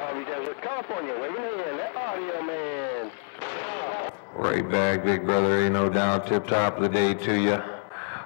Mojave Desert, California. Waving in, the audio man. Right back, big brother. Ain't no doubt. Tip top of the day to you.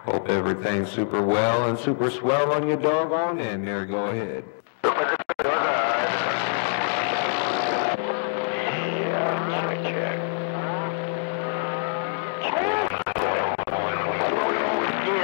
Hope everything's super well and super swell on your doggone end there. Go ahead. Get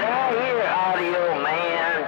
out here, audio man.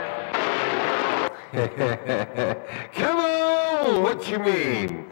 Come on! What you mean?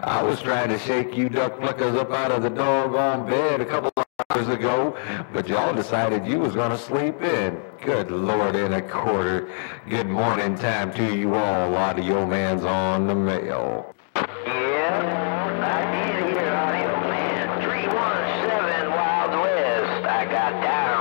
I was trying to shake you duck pluckers up out of the doggone bed a couple of hours ago, but y'all decided you was gonna sleep in. Good lord in a quarter. Good morning time to you all. Audio man's on the mail. Yeah, I did hear audio man. 317 Wild West. I got down.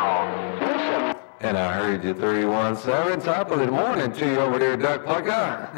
And I heard you 31-7, top of the morning to you over there, duck plucker.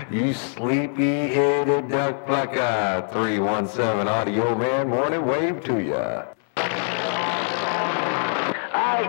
you sleepy-headed duck plucker. 317 audio man, morning wave to you. I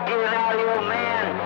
did audio man.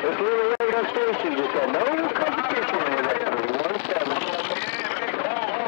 This little radio station just had no competition with that 317.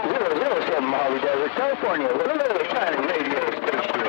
Zero zero seven Mojave Desert, California. With a little tiny radio station.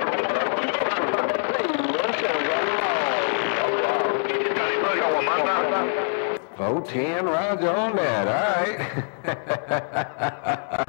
317 010, roger on that, all right.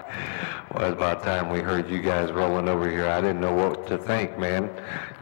well, it's about time we heard you guys rolling over here. I didn't know what to think, man.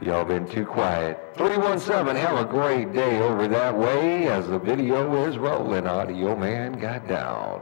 Y'all been too quiet. 317, have a great day over that way as the video is rolling. Audio man got down.